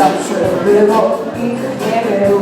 Zawsze było ich niewielu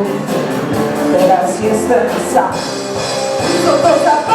Teraz jestem sam Co to za pan?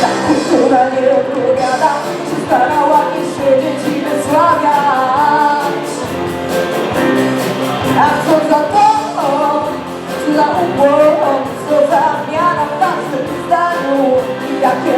Ta kultura nie odpowiada starała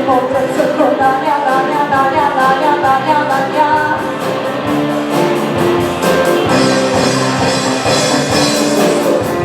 Mądre przekonania Dania, dania, dania, dania, dania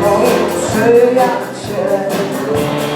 Moim przyjacielem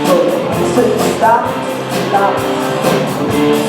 Moim tam nam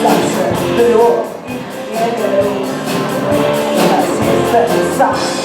Zawsze było. Ich niewielu Teraz jestem sam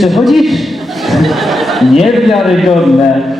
jeszcze chodzisz? Niewiarygodne.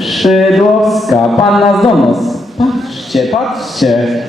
Szydłowska, panna z donos. Patrzcie, patrzcie.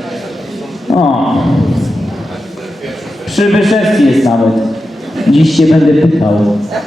O. Przybyszewski jest nawet. Dziś się będę pytał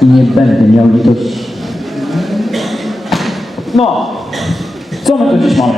i nie będę miał litości. No, co my tu dziś mamy?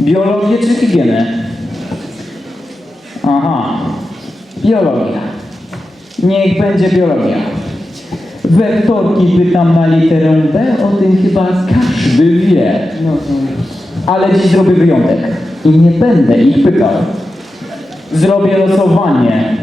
Biologię czy higienę? Aha, biologia. Niech będzie biologia. Wektorki pytam na literę B, o tym chyba każdy wie. No, Ale dziś zrobię wyjątek i nie będę ich pytał. Zrobię losowanie.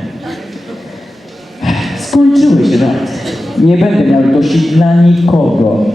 Skończyły się żarty. Nie będę miał litości dla nikogo.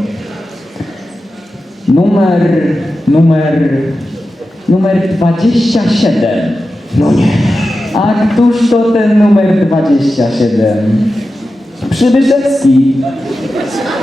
Numer, numer, numer 27. No nie. A któż to ten numer 27? Przybyszewski.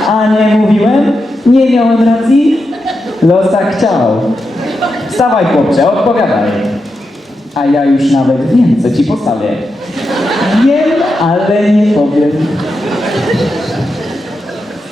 A nie mówiłem? Nie miałem racji? Los tak chciał. Wstawaj chłopcze, odpowiadaj. A ja już nawet wiem, co ci postawię. Wiem, ale nie powiem.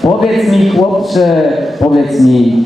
Powiedz mi, chłopcze, powiedz mi,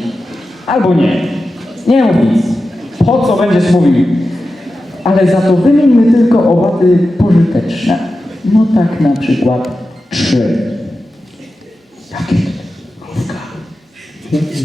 albo nie. Nie mów nic. Po co będziesz mówił? Ale za to wymieńmy tylko owaty pożyteczne. No tak na przykład trzy. Jakie?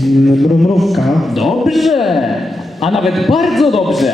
Mrumrówka. Dobrze! A nawet bardzo dobrze!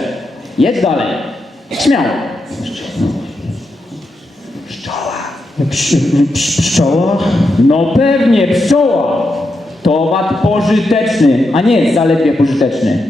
Jedź dalej. Śmiało. Psz, psz, pszczoła. No pewnie, pszczoła! To owad pożyteczny, a nie zaledwie pożyteczny.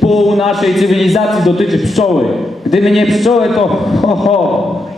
Pół naszej cywilizacji dotyczy pszczoły. Gdyby nie pszczoły, to ho, ho.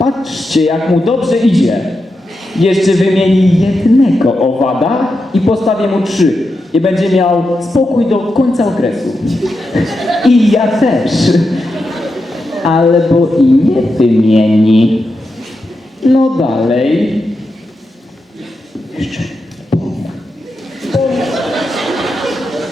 Patrzcie, jak mu dobrze idzie. Jeszcze wymieni jednego owada i postawię mu trzy. I będzie miał spokój do końca okresu. I ja też. Albo i nie wymieni. No dalej. jeszcze.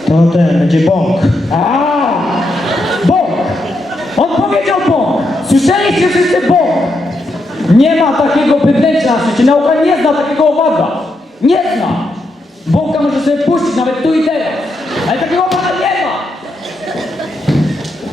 To ten, będzie bąk. A! Bąk! On powiedział bąk! Słyszeliście wszyscy bąk! Nie ma takiego bydlęcia na świecie. Nauka nie zna takiego owada. Nie zna! Bąka może sobie puścić nawet tu i teraz. Ale takiego owada nie ma!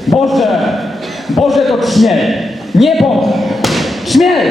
Boże! Boże to trzmiel! Nie bąk! Trzmiel!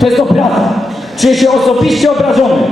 To jest obraza. Czuję się osobiście obrażony.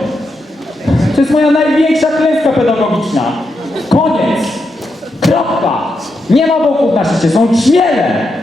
To jest moja największa klęska pedagogiczna. Koniec. Kropka. Nie ma boków na świecie, są trzmiele.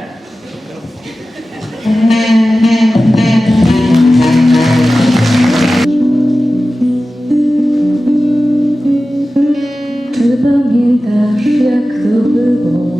Czy pamiętasz jak to było?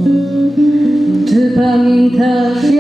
Czy pamiętasz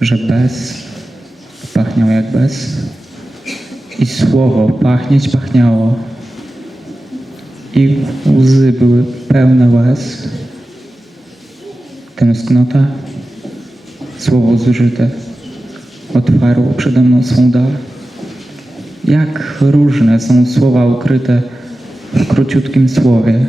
że bez pachniał jak bez i słowo pachnieć pachniało i łzy były pełne łez. Tęsknota, słowo zużyte otwarło przede mną swą dal. Jak różne są słowa ukryte w króciutkim słowie,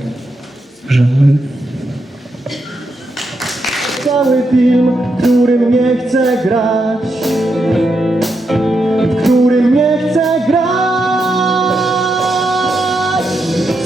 że Film, w którym nie chcę grać. W którym nie chcę grać.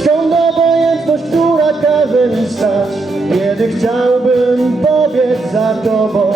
Skąd obojętność, która każe mi stać? Kiedy chciałbym pobiec za tobą.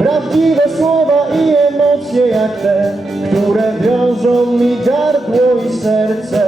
Prawdziwe słowa i emocje jak te Które wiążą mi gardło i serce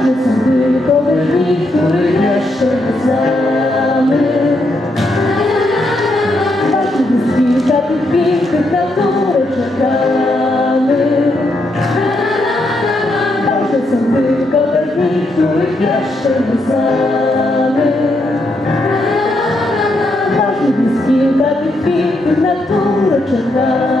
tych chwil, na które czekamy.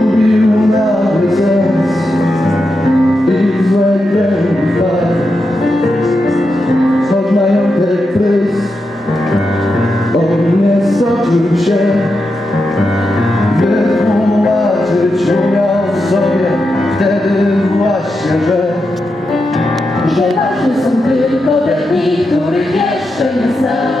Że ważne są tylko te dni, których jeszcze nie znamy.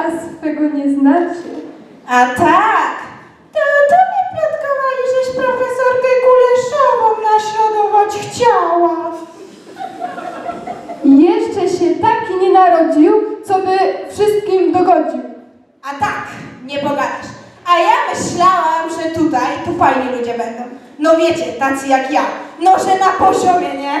Będą. No wiecie, tacy jak ja. No, że na poziomie, nie?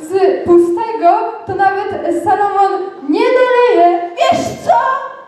Z pustego to nawet Salomon nie naleje Wiesz co?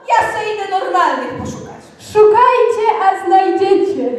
Ja se idę normalnych poszukać. Szukajcie, a znajdziecie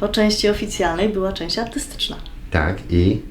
Po części oficjalnej była część artystyczna. Tak, i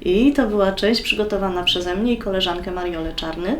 I to była część przygotowana przeze mnie i koleżankę Mariolę Czarny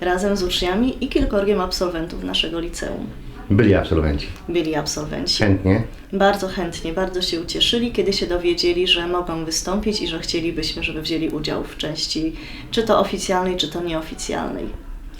razem z uczniami i kilkorgiem absolwentów naszego liceum. Byli absolwenci. Byli absolwenci. Chętnie. Bardzo chętnie, bardzo się ucieszyli, kiedy się dowiedzieli, że mogą wystąpić i że chcielibyśmy, żeby wzięli udział w części czy to oficjalnej, czy to nieoficjalnej.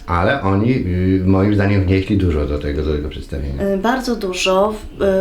Ale oni y, moim zdaniem wnieśli dużo do tego, do tego przedstawienia. Y, Bardzo dużo.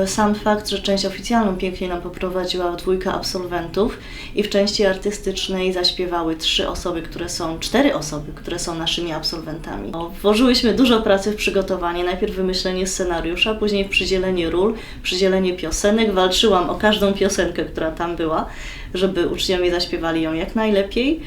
Y, Sam fakt, że część oficjalną pięknie nam poprowadziła dwójka absolwentów i w części artystycznej zaśpiewały trzy osoby, które są, cztery osoby, które są naszymi absolwentami. Włożyłyśmy dużo pracy w przygotowanie, najpierw wymyślenie scenariusza, później w przydzielenie ról, przydzielenie piosenek. Walczyłam o każdą piosenkę, która tam była, żeby uczniowie zaśpiewali ją jak najlepiej.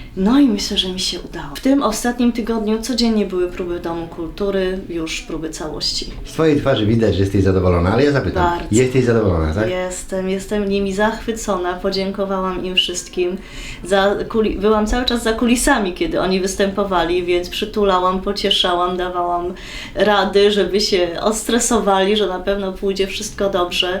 No i myślę, że mi się udało. W tym ostatnim tygodniu codziennie były próby Domu Kultury, już próby całości. Z twojej twarzy widać, że jesteś zadowolona, ale ja zapytam. Bardzo. Jesteś zadowolona, tak? Jestem, jestem nimi zachwycona. Podziękowałam im wszystkim. Za kuli- byłam cały czas za kulisami, kiedy oni występowali, więc przytulałam, pocieszałam, dawałam rady, żeby się odstresowali, że na pewno pójdzie wszystko dobrze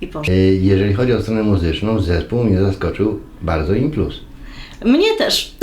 i poszło. Y, Jeżeli chodzi o stronę muzyczną, zespół mnie zaskoczył bardzo im plus. Mnie też.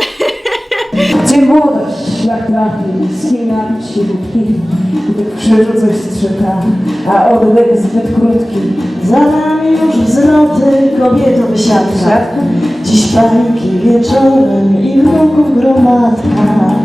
Gdzie młodość jak trafi, z się gdy krzyżu coś a oddech zbyt krótki. Za nami już wzloty kobieto wysiadka Dziś bańki wieczorem i wnuków gromadka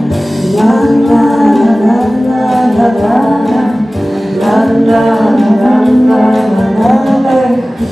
La la la la la la la La la la la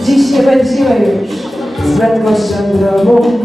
dziś nie pędzimy już z prędkością drogą,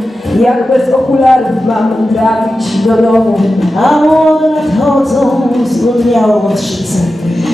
jak bez okularów mam trafić do domu. A młode nadchodzą zgłodniałą otrzycę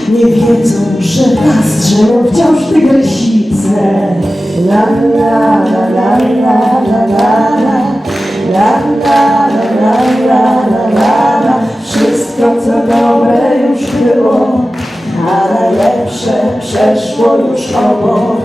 Nie wiedzą, że nas drzewo wciąż la la la la la la la La la la la la la la la Wszystko co dobre już było, A najlepsze przeszło już obok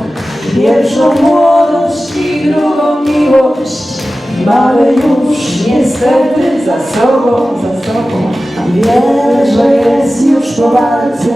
Pierwszą młodość i drugą miłość Mamy już niestety za sobą, za sobą Wiele, że jest już po walce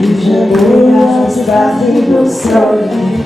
I że była ostatni był strojny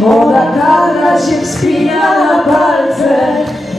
Młoda kara się wspina na palce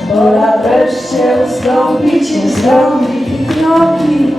Pora wreszcie ustąpić i zrobić kroki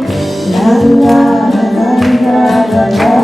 La la la la la la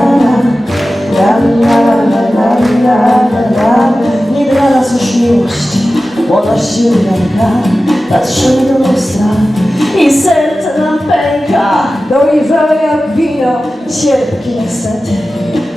La la la la la la Nie dla nas już miłości młodości ręka Patrzymy do lustra i serce nam pęka Dojrzałe jak wino, Cierpki niestety,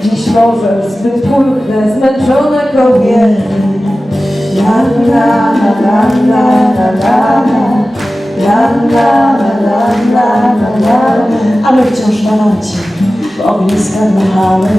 dziś może zbyt pulchne, zmęczone kobiety. La la la la la la la La la la la A wciąż na locie W ogniska dmuchamy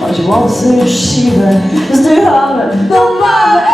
Choć włosy już siwe Wzdychamy No mamy,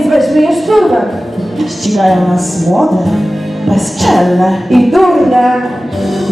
więc weźmy szturmem. Ścigają nas młode Bezczelne I durne,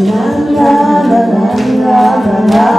La la la la la la la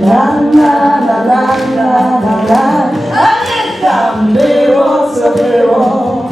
La la la la la la la A niech tam było co było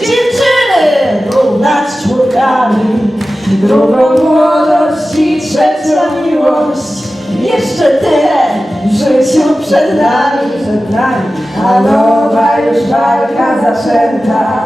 Dziewczyny równać czwórkami Drugą młodość i trzecią miłość Jeszcze tyle w życiu przed nami Przed nami A nowa już walka zaczęta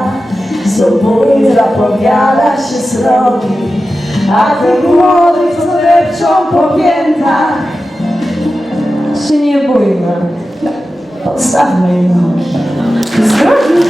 Zobój zapowiada się srogi A tych młodych co depczą po piętach się nie bójmy. Nogi Z drogi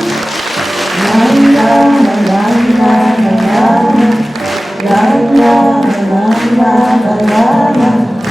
La la la la la la la La la la la la la Północny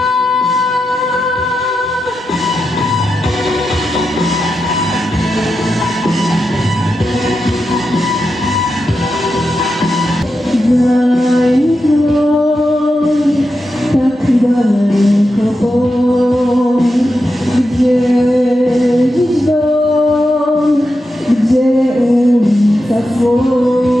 Oh.